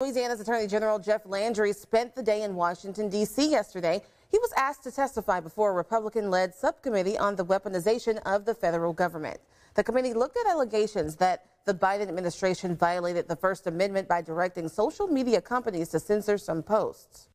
Louisiana's Attorney General Jeff Landry spent the day in Washington, D.C. yesterday. He was asked to testify before a Republican led subcommittee on the weaponization of the federal government. The committee looked at allegations that the Biden administration violated the First Amendment by directing social media companies to censor some posts.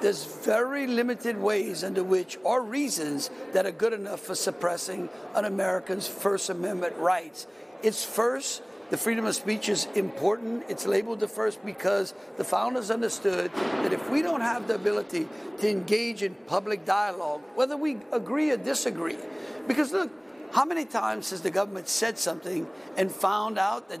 There's very limited ways under which, or reasons, that are good enough for suppressing an American's First Amendment rights. It's first the freedom of speech is important. It's labeled the first because the founders understood that if we don't have the ability to engage in public dialogue, whether we agree or disagree, because look, how many times has the government said something and found out that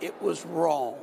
it was wrong?